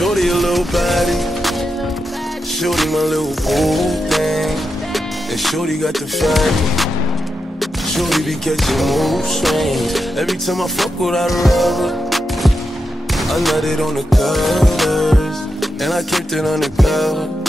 little body. Shorty, my little boo thing. And Shorty got the fatty. Shorty be catching mood swings. Every time I fuck without a rubber, I nutted on the covers. And I kept it undercover.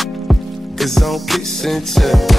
Cause I don't kiss and tell.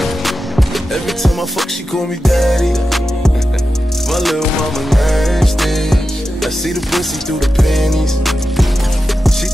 Every time I fuck, she call me daddy. my little mama nasty. I see the pussy through the panties.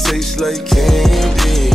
Tastes like candy.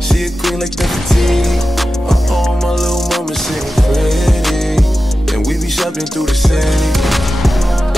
She a queen like Nefertiti. Uh oh, my little mama sitting pretty. And we be shopping through the city.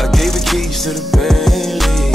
I gave the keys to the Bentley.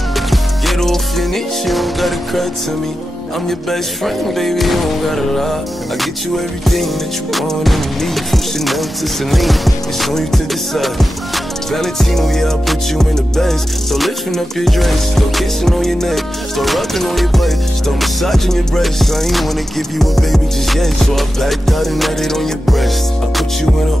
Get off your knees, you don't gotta cry to me. I'm your best friend, baby, you don't gotta lie. I get you everything that you want and need. From Chanel to Celine, it's on you to decide. Valentino, yeah, I put you in the best. So lifting up your dress, start kissing on your neck, start rubbing on your butt, start massaging your breasts. I ain't wanna give you a baby just yet, so I backed out and nutted on your breast. I put you in an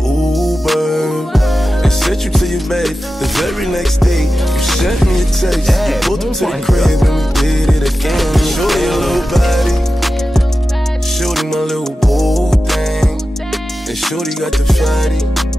Uber and sent you to your bed. The very next day, you sent me a text. You pulled up to the oh crib and we did it again. Shorty, a little body. Shorty, my little boo thing. And Shorty got the fatty.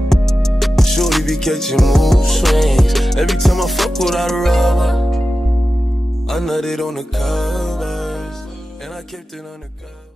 Shorty be catching mood swings. Every time I fuck without a rubber, I nutted on the covers. And I kept it undercover.